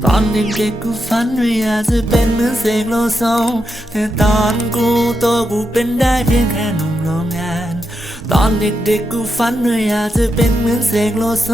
ตอนเด็กๆกูฝันว่าอยากจะเป็นเหมือนเสกโลโซแต่ตอนกูโตกูเป็นได้เพียงแค่หนุ่มโรงงาน ตอนเด็กๆกูฝันว่าอยากจะเป็นเหมือนเสกโลโซ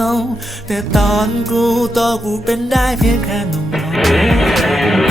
แต่ตอนกูโตกูเป็นได้เพียงแค่หนุ่มโรงงาน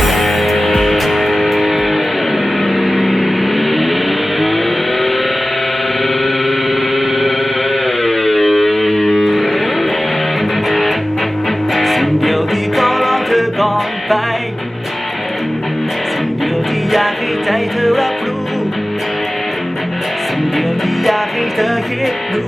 คิดดู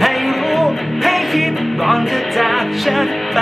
ให้รู้ ให้คิดก่อนจะจากฉันไป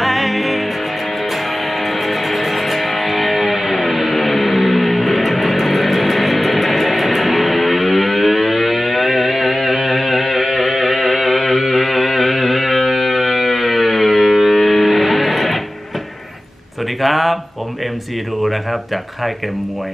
สวัสดีครับ ผม MC ดูนะครับ จากค่ายเกมมวย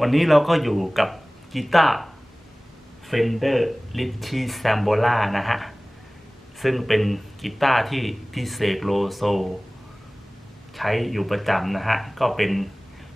วันนี้เราก็อยู่กับกีตาร์ Fender Richie Sambola นะฮะ ซึ่งเป็นกีตาร์ที่พี่เสกโลโซ ใช้อยู่ประจำนะฮะ ก็เป็น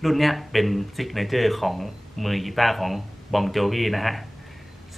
รุ่นเนี้ยเป็นซิกเนเจอร์ของมือกีตาร์ของบองโจวีนะฮะ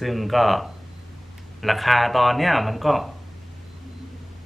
ซึ่งก็ราคาตอนเนี้ยมันก็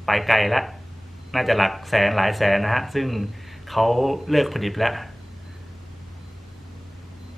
ไปไกลแล้ว น่าจะหลักแสนหลายแสนนะฮะ ซึ่งเขาเลิกผลิตแล้ว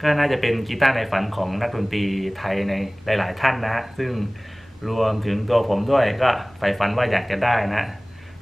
ก็น่าจะเป็นกีตาร์ในฝันของนักดนตรีไทยในหลาย ๆ ท่านนะฮะซึ่งรวมถึงตัวผมด้วยก็ใฝ่ฝันว่าอยากจะได้นะ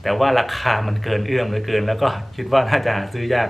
แต่ว่าราคามันเกินเอื้อมเหลือเกิน แล้วก็คิดว่าน่าจะซื้อยาก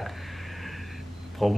ผม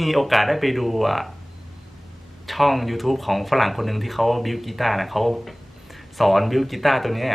มีโอกาสได้ไปดูช่อง YouTube ของฝรั่งคนหนึ่งที่เขาบิวกีตาร์นะเขาสอนบิวกีตาร์ตัวนี้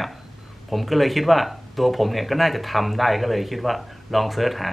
ผมก็เลยคิดว่าตัวผมเนี่ยก็น่าจะทำได้ก็เลยคิดว่าลองเซิร์ชหา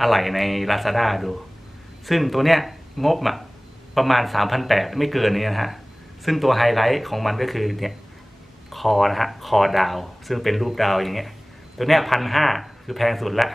อะไหล่ใน Lazada ดู ซึ่งตัวเนี้ยงบอะประมาณ 3,800 ไม่เกินนี้นะฮะ ซึ่งตัวไฮไลท์ของมันก็คือเนี่ยคอนะฮะคอดาว ซึ่งเป็นรูปดาวอย่างเงี้ย ตัวเนี้ยพันห้าคือแพงสุดละ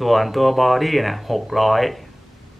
ส่วนตัวบอดี้นะหกร้อย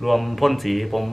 รวมพ่นสีผม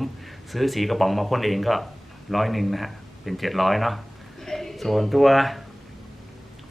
ซื้อสีกระป๋องมาพ่นเองก็ร้อยหนึ่งนะฮะ เป็นเจ็ดร้อยเนาะส่วนตัว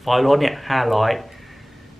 ฟอยล์รถเนี่ยห้าร้อย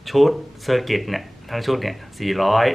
ชุดเซอร์กิตเนี่ย ทั้งชุดเนี่ยสี่ร้อย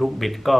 ลูกบิดก็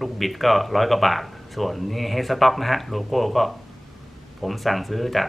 ลูกบิดก็ร้อยกว่าบาท ส่วนนี่ให้สต็อกนะฮะโลโก้ก็ ผมสั่งซื้อจาก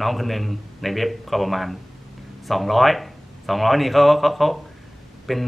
น้องคนหนึ่งในเว็บก็ประมาณสองร้อยสองร้อยนี่เขาเขาเขาเป็น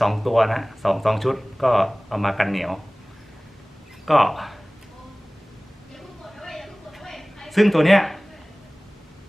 สองตัวนะสองสองชุดก็เอามากันเหนียว ก็ ซึ่งตัวเนี้ย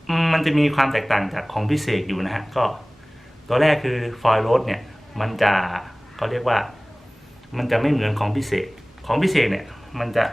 มมันจะมีความแตกต่างจากของพิเศษอยู่นะฮะ ก็ตัวแรกคือฟอยล์โรดเนี่ย มันจะ เขาเรียกว่า มันจะไม่เหมือนของพิเศษ ของพิเศษเนี่ย มันจะ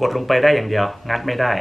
กดลงไปได้อย่างเดียว งัดไม่ได้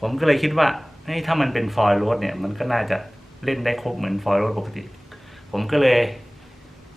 ผมก็เลยคิดว่าเฮ้ยถ้ามันเป็นฟอยล์โรดเนี่ย มันก็น่าจะเล่นได้ครบเหมือนฟอยล์โรดปกติ ผมก็เลย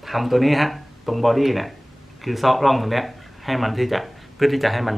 ทำตัวนี้ฮะ ตรงบอดี้เนี่ย คือซอกร่องตรงเนี้ย ให้มันที่จะเพื่อที่จะให้มัน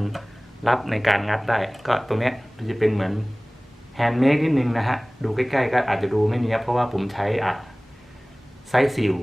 รับในการงัดได้ ก็ตรงเนี้ยมันจะเป็นเหมือนแฮนด์เมดนิดนึงนะฮะ ดูใกล้ๆก็อาจจะดูไม่เนี้ยเพราะว่าผมใช้อะไซส์สิว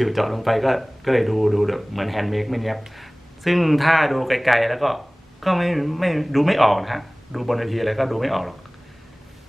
สิวเจาะลงไปก็ก็เลยดูดูแบบเหมือนแฮนด์เมดไม่เนี้ยบซึ่งถ้าดูไกลๆแล้วก็ก็ไม่ไม่ดูไม่ออกนะฮะดูบนเวทีอะไรก็ดูไม่ออกหรอก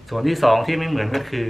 ส่วนที่สองที่ไม่เหมือนก็คือ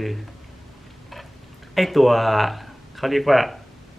ไอตัวเขาเรียกว่า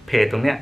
เพจตรงเนี้ย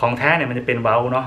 ของแท้เนี่ยมันจะเป็นเบลเนาะ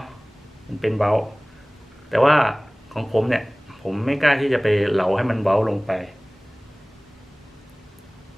มันเป็นเบลแต่ว่าของผมเนี่ย ผมไม่กล้าที่จะไปเหลาให้มันเว้าลงไป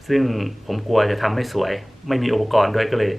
ซึ่งผมกลัวจะทำไม่สวย ไม่มีอุปกรณ์ด้วยก็เลย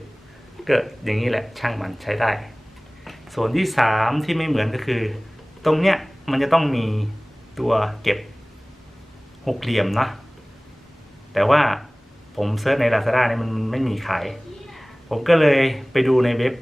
ก็อย่างนี้แหละช่างมันใช้ได้ ส่วนที่สามที่ไม่เหมือนก็คือ ตรงเนี้ยมันจะต้องมีตัวเก็บหกเหลี่ยมนะแต่ว่าผมเซิร์ชใน Lazada เนี่ยมันไม่มีขาย ผมก็เลยไปดูในเว็บ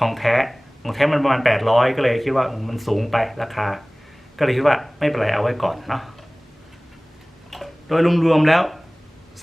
ของแท้ของแท้มันประมาณแปดร้อยก็เลยคิดว่ามันสูงไปราคา ก็เลยคิดว่าไม่เป็นไรเอาไว้ก่อนเนาะโดยรวมๆแล้ว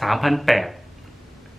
สามพันแปด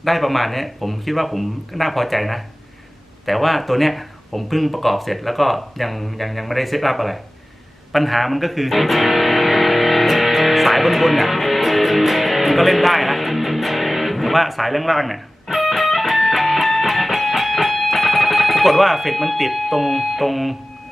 ได้ประมาณนี้ผมคิดว่าผมน่าพอใจนะ แต่ว่าตัวเนี้ยผมเพิ่งประกอบเสร็จแล้วก็ยังยังยังไม่ได้เซตอัพอะไร ปัญหามันก็คือ สายบนๆเนี่ยมันก็เล่นได้นะแต่ว่าสายล่างๆเนี่ยปรากฏว่าเฟดมันติดตรงตรง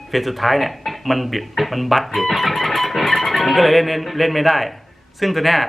เฟดสุดท้ายเนี่ย มันบิดมันบัดอยู่ มันก็เลยเล่นเล่นเล่นไม่ได้ ซึ่งตัวเนี้ย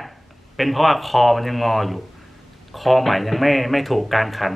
เป็นเพราะว่าคอมันยังงออยู่ คอใหม่ยังไม่ไม่ถูกการขัน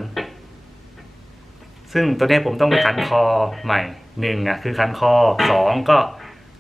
ซึ่งตัวนี้ผมต้องไปขันคอใหม่หนึ่งอะคือขันคอสองก็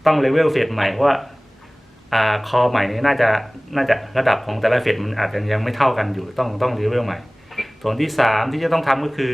ต้องเลเวลเฟดใหม่เพราะว่าอ่าคอใหม่นี้น่าจะน่าจะระดับของแต่ละเฟดมันอาจจะยังไม่เท่ากันอยู่ต้องต้องเลเวลใหม่ ส่วนที่สามที่จะต้องทำก็คือ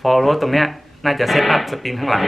ฟอร์โรตรงเนี้ยน่าจะเซตอัพสปริงข้างหลัง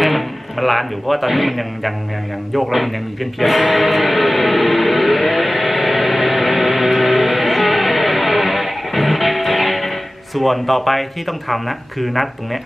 ให้มันมันลานอยู่เพราะว่าตอนนี้มันยังยังยังยังโยกแล้วมันยังมีเพี้ยนเพี้ยน ส่วนต่อไปที่ต้องทำนะ คือนัดตรงเนี้ย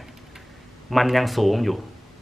มันยังสูงอยู่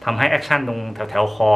ทำให้แอคชั่นตรงแถวแถวคอ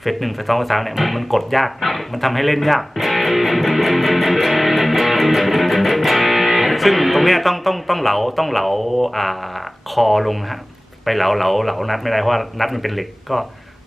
เฟสหนึ่งเฟสสองเฟสสามเนี่ยมันมันกดยาก มันทำให้เล่นยาก ซึ่งตรงเนี้ยต้องต้องต้องเหลาต้องเหลาอ่าคอลงนะฮะไปเหลาเหลาเหลานัดไม่ได้เพราะนัดมันเป็นเหล็กก็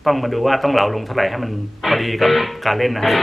ต้องมาดูว่าต้องเหลาลงเท่าไหร่ให้มันพอดีกับการเล่นนะฮะ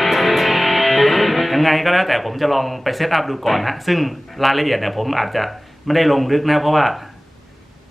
ยังไงก็แล้วแต่ผมจะลองไปเซตอัพดูก่อนนะซึ่งรายละเอียดเนี่ยผมอาจจะ ไม่ได้ลงลึกนะ เพราะว่า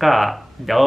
ก็เดี๋ยว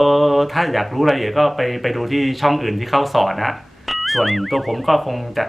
ถ้าอยากรู้รายละเอียดก็ไปไปดูที่ช่องอื่นที่เขาสอนนะ ส่วนตัวผมก็คงจะ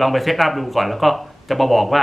ลองไปเซตอัพดูก่อน แล้วก็จะมาบอกว่า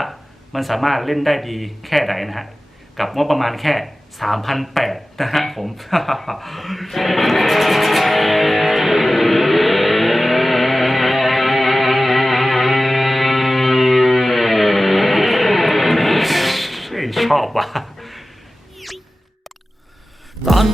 มันสามารถเล่นได้ดีแค่ไหนนะฮะ กับงบประมาณแค่สามพันแปดนะฮะผม ชอบว่ะ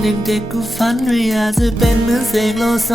เด็กๆกูฝันว่าอยากจะเป็นเหมือนเสกโลโซ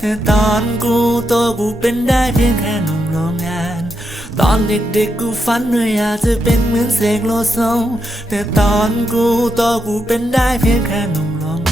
แต่ตอนกูโตกูเป็นได้เพียงแค่หนุ่มโรงงาน ตอนเด็กๆกูฝันว่าอยากจะเป็นเหมือนเสกโลโซแต่ตอนกูโตกูเป็นได้เพียงแค่หนุ่มโรงงาน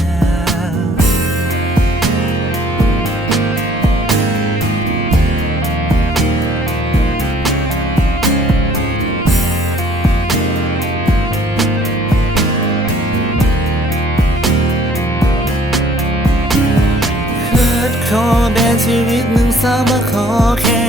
ขอแบนชีวิตหนึ่งสามาขอแค่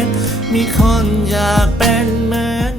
มีคนอยากเป็นเหมือน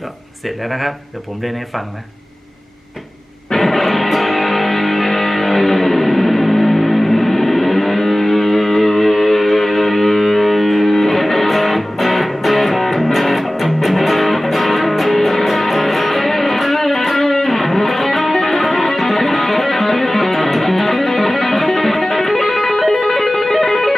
ก็เสร็จแล้วนะครับ เดี๋ยวผมเล่นให้ฟังนะ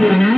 Yeah.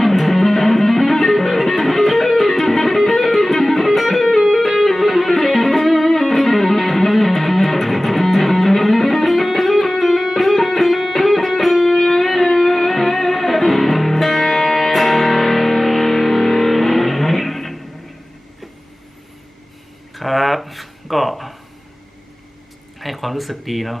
ความรู้สึกดีเนาะ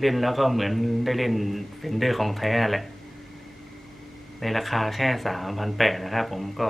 เล่นแล้วก็เหมือนได้เล่นเฟนเดอร์ของแท้แหละ ในราคาแค่สามพันแปดนะครับผมก็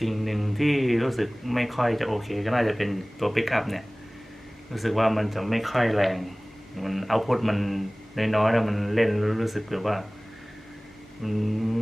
สิ่งหนึ่งที่รู้สึกไม่ค่อยจะโอเค ก็น่าจะเป็นตัวปิกอัพเนี่ย รู้สึกว่ามันจะไม่ค่อยแรง มันเอาพุทมันน้อยๆแล้วมันเล่นแล้วรู้สึกแบบว่ามัน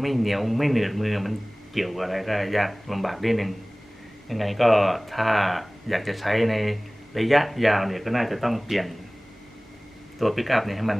ไม่เหนียวไม่เหนืดมือมันเกี่ยวอะไรก็ยากลำบากนิดนึงยังไงก็ถ้าอยากจะใช้ใน ระยะยาวเนี่ยก็น่าจะต้องเปลี่ยนตัวปิกอัพเนี่ยให้มัน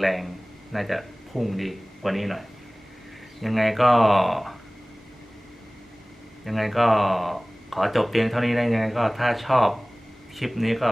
แรงๆ น่าจะพุ่งดีกว่านี้หน่อย ยังไงก็ ยังไงก็ขอจบเพียงเท่านี้นะยังไงก็ถ้าชอบคลิปนี้ก็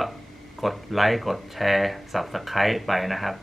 กดไลค์กดแชร์สับสไครต์ไปนะครับ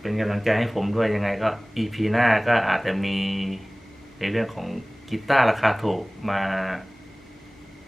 เป็นกำลังใจให้ผมด้วยยังไงก็ EP หน้าก็อาจจะมีในเรื่องของกีตาร์ราคาถูกมา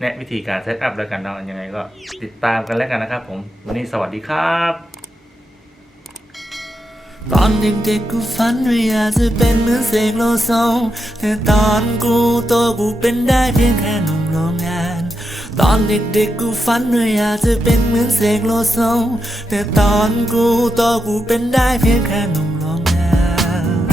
แนะวิธีการเซตอัพแล้วกันเนาะยังไงก็ติดตามกันแล้วกันนะครับ ผมวันนี้สวัสดีครับตอนเด็กๆกูฝันว่าอยากจะเป็นเหมือนเสกโลโซแต่ตอนกูโตกูเป็นได้เพียงแค่หนุ่มโรงงาน ตอนเด็กๆกูฝันว่าอยากจะเป็นเหมือนเสกโลโซแต่ตอนกูโตกูเป็นได้เพียงแค่หนุ่ม